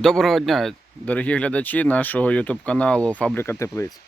Доброго дня, дорогі глядачі нашого YouTube каналу Фабрика Теплиць.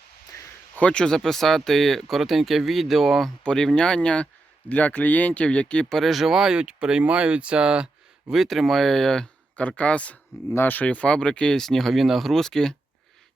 Хочу записати коротеньке відео порівняння для клієнтів, які переживають, переймаються, витримає каркас нашої фабрики снігові нагрузки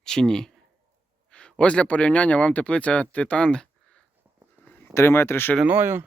чи ні. Ось для порівняння вам теплиця Титан 3 метри шириною.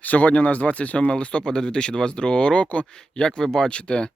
Сьогодні у нас 27 листопада 2022 року. Як ви бачите,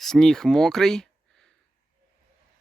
сніг мокрий.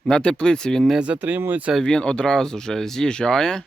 На теплиці він не затримується, він одразу вже з'їжджає.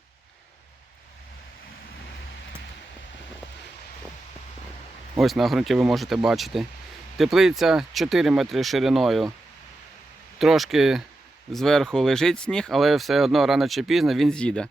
Ось на ґрунті ви можете бачити. Теплиця 4 метри шириною. Трошки зверху лежить сніг, але все одно рано чи пізно він з'їде.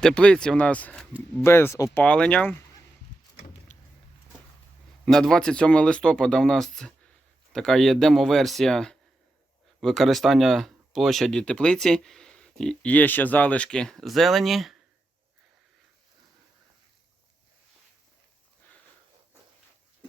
Теплиці у нас без опалення. На 27 листопада у нас така є демо-версія використання площаді теплиці. Є ще залишки зелені.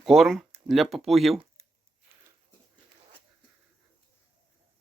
Корм для попугів.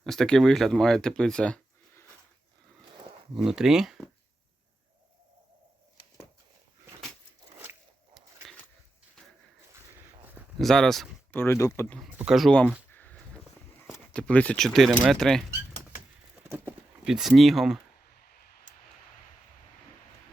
Ось такий вигляд має теплиця внутрі. Зараз пройду, покажу вам теплиця 4 метри під снігом.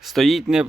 Стоїть не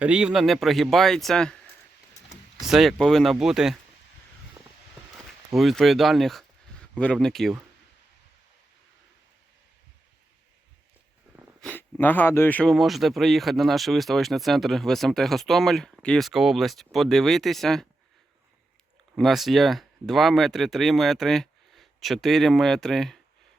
рівно, не прогибається. Все як повинно бути у відповідальних виробників. Нагадую, що ви можете приїхати на наш виставочний центр в СМТ Гостомель, Київська область, подивитися. У нас є 2 метри, 3 метри, 4 метри,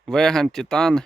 веган, титан.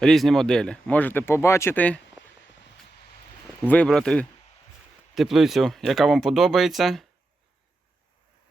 Різні моделі. Можете побачити, вибрати теплицю, яка вам подобається.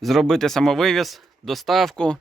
Зробити самовивіз, доставку.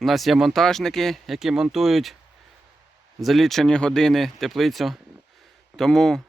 У нас є монтажники, які монтують за лічені години теплицю. Тому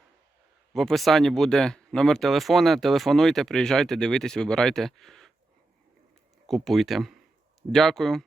в описанні буде номер телефона. Телефонуйте, приїжджайте, дивитесь, вибирайте, купуйте. Дякую.